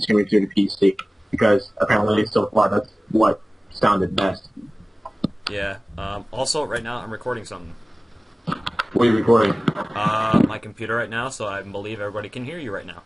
streaming through the PC because apparently so far that's what sounded best. Yeah. Um, also, right now I'm recording something. What are you recording? Uh, my computer right now, so I believe everybody can hear you right now.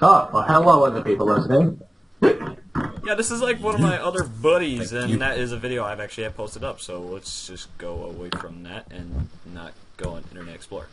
Oh, well, hello, other people listening. Yeah, this is like one of my other buddies, and that is a video I've actually had posted up. So let's just go away from that and not go on Internet Explorer.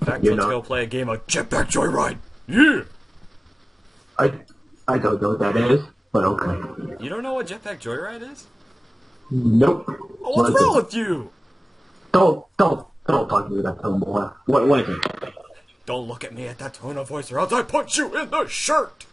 In fact, You're let's not- go play a game of Jetpack Joyride. Yeah. I I don't know what that is, but okay. You don't know what Jetpack Joyride is? Nope. Oh, what's What wrong it? with you? Don't don't don't talk to me that tone, boy. What what is it? Don't look at me at that tone of voice, or else I punch you in the shirt.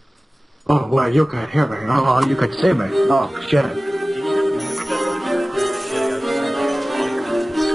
Oh, well, you could hear me. Oh, you could see me. Oh, shit.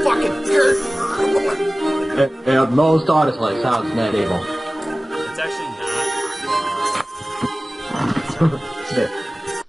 Fucking. It, it most honestly sounds medieval. It's actually not.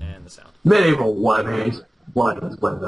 And the sound. medieval what is what is what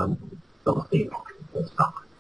those people.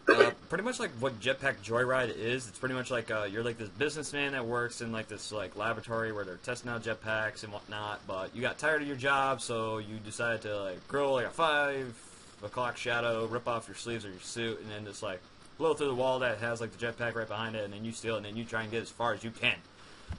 Uh, pretty much like what Jetpack Joyride is. It's pretty much like uh, you're like this businessman that works in like this like laboratory where they're testing out jetpacks and whatnot. But you got tired of your job, so you decided to like grow like a five o'clock shadow, rip off your sleeves or your suit, and then just like blow through the wall that has like the jetpack right behind it, and then you steal it, and then you try and get as far as you can.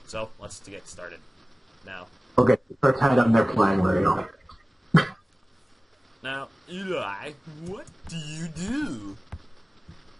So let's get started now. Okay, pretend I'm there playing radio. Now, Eli, what do you do?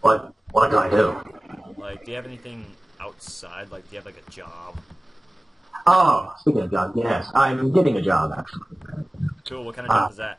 What what do I do? Like, do you have anything outside? Like, do you have like a job? Oh, speaking of job, yes, I'm getting a job actually. Cool. What kind of job Ah. is that?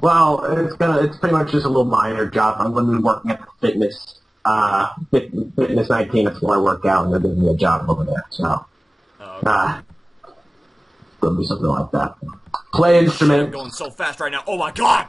Well, it's gonna it's pretty much just a little minor job. I'm gonna be working at the fitness uh fit, fitness 19 that's where I work out, and they're giving me a job over there. So Oh, okay. uh, it's gonna be something like that. Play I'm going so fast right now. Oh my god!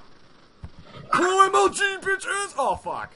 Pro MLG bitches! Oh fuck!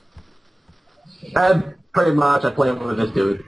And pretty much, I play with this dude.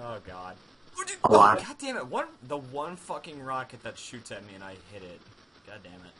Oh god. Would you, A oh, lot. god damn it! One the one fucking rocket that shoots at me and I hit it. God damn it.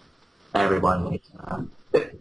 Everyone hates that.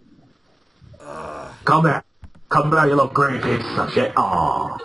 Come here. Come here, you little green piece of shit. Aww.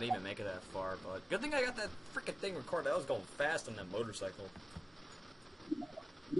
Didn't even make it that far, but good thing I got that freaking thing recorded. I was going fast on that motorcycle.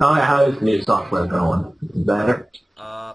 How is new software going? Better? Uh,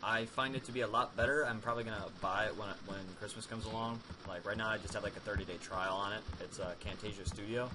I find it to be a lot better. I'm probably gonna buy it when when Christmas comes along. Like right now, I just have like a 30 day trial on it. It's uh, Camtasia Studio,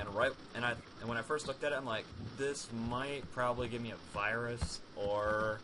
and right and I and when I first looked at it, I'm like, this might probably give me a virus or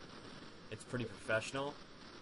it's pretty professional.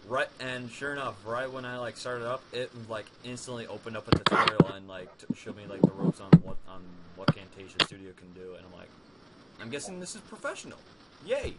Right, and sure enough, right when I like started up, it like instantly opened up a tutorial and like t- showed me like the ropes on what on what Camtasia Studio can do, and I'm like, I'm guessing this is professional. Yay!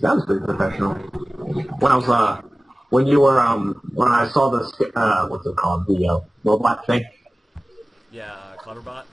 Sounds pretty professional. When I was, uh, when you were, um, when I saw the, sk- uh, what's it called? The, uh, robot thing? Yeah, uh, Cleverbot.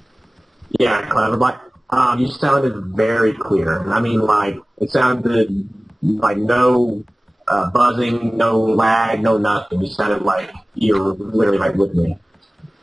Yeah, Cleverbot. Um, you sounded very clear. I mean, like, it sounded like no, uh, buzzing, no lag, no nothing. You sounded like you're literally right with me.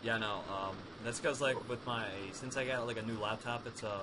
Yeah, no. Um, that's because like with my since I got like a new laptop, it's a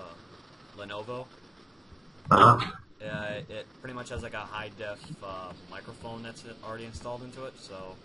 Lenovo. Uh-huh. Uh, it pretty much has like a high def uh, microphone that's already installed into it. So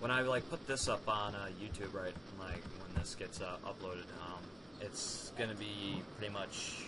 when I like put this up on uh, YouTube, right, like when this gets uh, uploaded, um, it's gonna be pretty much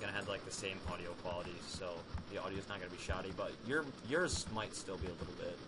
gonna have like the same audio quality. So the audio's not gonna be shoddy, but your yours might still be a little bit.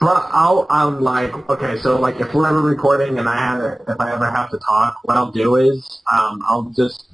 But I'll, I'm like, okay, so like if we're ever recording and I have, if I ever have to talk, what I'll do is, um, I'll just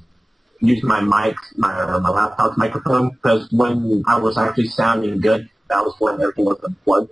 use my mic, my, or my laptop's microphone, because when I was actually sounding good, that was when everything was unplugged.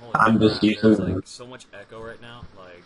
Holy I'm just using- like so much echo right now. Like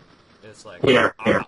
it's like Here, here.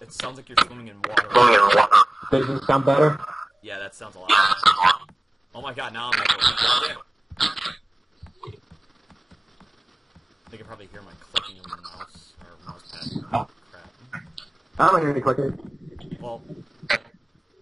It sounds like you're swimming in water. Does this sound better? Yeah, that sounds a lot. better. Oh my god, now I'm like, it. They can probably hear my clicking of the mouse or mouse pad. Oh, crap. I don't hear any clicking. Well,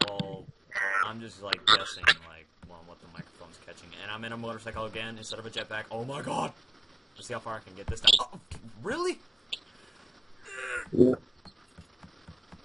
well, I'm just like guessing like well, what the microphone's catching, and I'm in a motorcycle again instead of a jetpack. Oh my god! Let's see how far I can get this time. Oh, really? Yeah.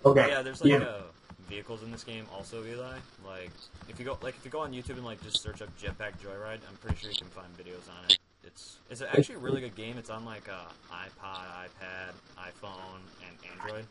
Okay. Yeah, there's like yeah. uh, vehicles in this game also, Eli. Like if you go like if you go on YouTube and like just search up Jetpack Joyride, I'm pretty sure you can find videos on it. It's it's actually a really good game. It's on like uh, iPod, iPad, iPhone and Android.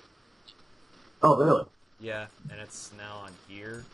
Oh, really? Yeah, and it's now on here,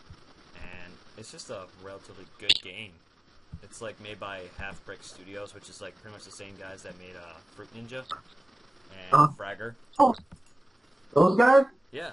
and it's just a relatively good game. It's like made by Halfbrick Studios, which is like pretty much the same guys that made uh, Fruit Ninja and Uh. Fragger. Those guys? Yeah.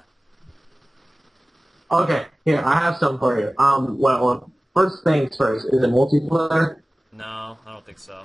Okay, here, I have some for you. Um, well, first things first, is it multiplayer? No, I don't think so.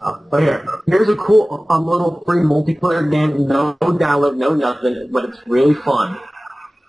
Uh, but here, here's a cool, a little free multiplayer game, no download, no nothing, but it's really fun.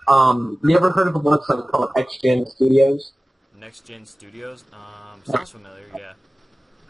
Um, you ever heard of a website called XGen Studios? Next Gen Studios. Um, sounds familiar. Yeah.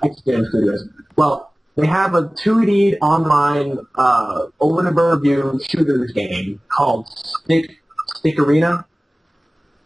XGen Studios. Well, they have a 2D online, uh, over view shooters game called Stick, Stick Arena.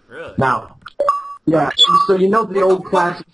Really? Now, yeah, so you know the old classic.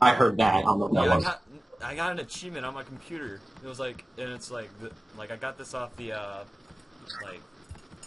I heard that. Know what Yeah, I got I got an achievement on my computer. It was like, and it's like, the, like I got this off the uh, like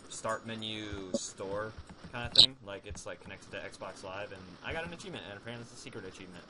start menu store kind of thing. Like it's like connected to Xbox Live, and I got an achievement, and apparently it's a secret achievement.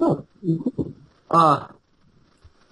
Oh, Uh,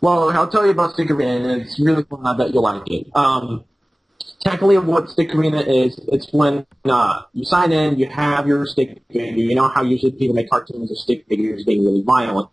well, I'll tell you about Stick Arena, and it's really fun. I bet you'll like it. Um, technically, what Stick Arena is, it's when uh, you sign in, you have your stick figure. You know how usually people make cartoons of stick figures being really violent.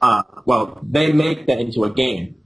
Uh, well, they make that into a game.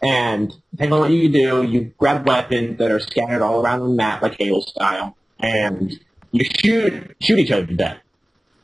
And technically what you do, you grab weapons that are scattered all around the map, like Halo style, and you shoot shoot each other to death.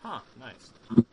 Huh? Nice.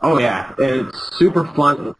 Oh yeah, it's super fun,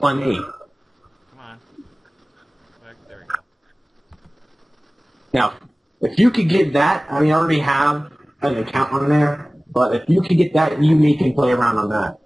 funny. Come on. There- There we go. Now, if you could get that, I mean, I already have an account on there, but if you could get that, you me can play around on that.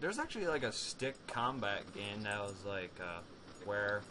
There's actually like a stick combat game that was like uh, where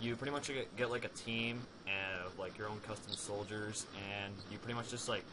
you pretty much get, get like a team and like your own custom soldiers, and you pretty much just like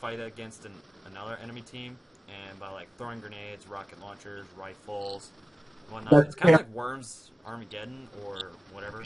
fight against an, another enemy team, and by like throwing grenades, rocket launchers, rifles, and whatnot. That's it's kind of like Worms Armageddon or whatever,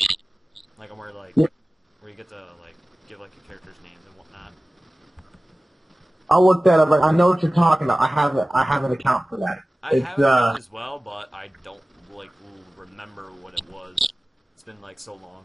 like where like Yeah. where you get to like give like your characters names and whatnot. I'll look that up. But I know what you're talking about. I have a, I have an account for that. I It's, have uh, as well, but I don't like remember what it was. It's been like so long.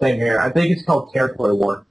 Same here. I think it's called Territory War.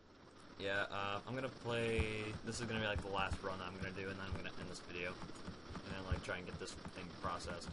Yeah, uh, I'm gonna play. This is gonna be like the last run I'm gonna do, and then I'm gonna end this video, and then like try and get this thing processed.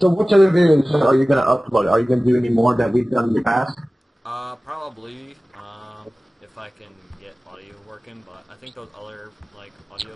So, which other videos are you going to upload? Are you going to do any more that we've done in the past? Uh, probably um, if I can get audio working, but I think those other like audio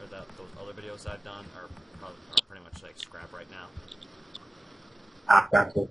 or that those other videos I've done are probably are pretty much like scrap right now. Ah, that's it.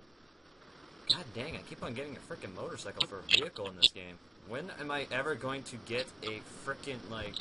God dang, I keep on getting a freaking motorcycle for a vehicle in this game. When am I ever going to get a freaking like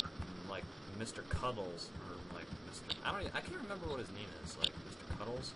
like Mr. Cuddles or like Mr. I don't e- I can't remember what his name is. Like Mr. Cuddles,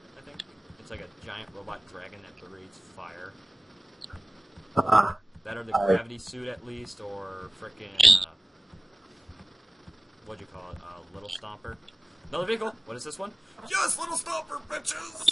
I. It's like a giant robot dragon that breathes fire. Uh, That or the I- gravity suit at least, or freaking uh, what'd you call it? Uh, little Stomper. Another vehicle. What is this one? Yes, Little Stomper, bitches.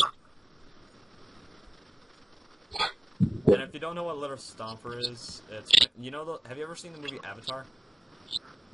And if you don't know what Little Stomper is, it's you know the, have you ever seen the movie Avatar?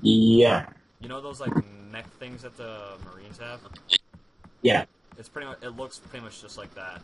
yeah. You know those like mech things that the Marines have? Yeah. It's pretty much it looks pretty much just like that.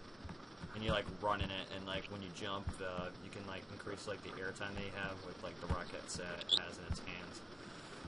And you like run in it, and like when you jump, uh, you can like increase like the airtime they have with like the rockets that it has in its hands.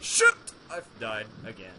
Shit! I've died again.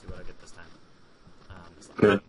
see what I get this time. Um, Good.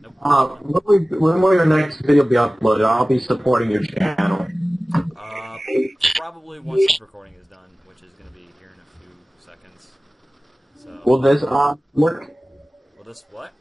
Nope. Uh, when, we, when will your next video be uploaded? I'll be supporting your channel. Uh, probably once this recording is done, which is going to be here in a few seconds. So, Will this uh, work? Will this what?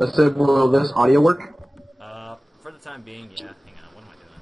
I said, will this audio work? Uh, for the time being, yeah. Hang on, what am I doing?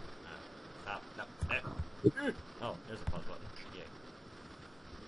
Uh, stop, no, eh. Oh, there's a pause button. Yay.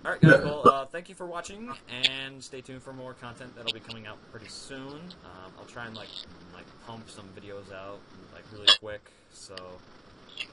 Alright guys, well, uh, thank you for watching, and stay tuned for more content that'll be coming out pretty soon. Um, I'll try and, like, like pump some videos out, like, really quick, so...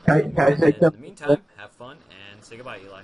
I- I say in the meantime, have fun, and say goodbye, Eli.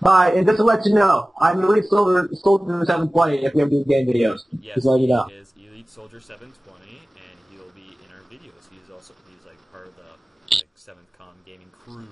Bye, and just to let you know, I'm Elite Soldier, Soldier 720 if you ever do game videos. Yes, just let you know. he is Elite Soldier 720, and he'll be in our videos. He's also, he's like part of the like, 7th Com gaming crew.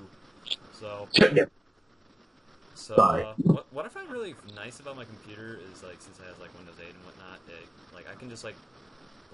So, so uh, what, what I find really nice about my computer is like, since it has like Windows 8 and whatnot, it, like I can just like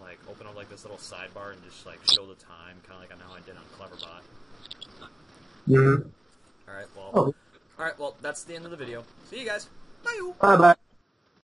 like open up like this little sidebar and just like show the time, kind of like I know I did on Cleverbot. Mm-hmm. All right, well. Oh. Alright, well, that's the end of the video. See you guys. Bye. Bye-bye.